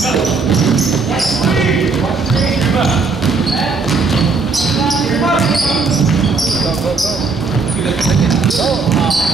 Go, go, go.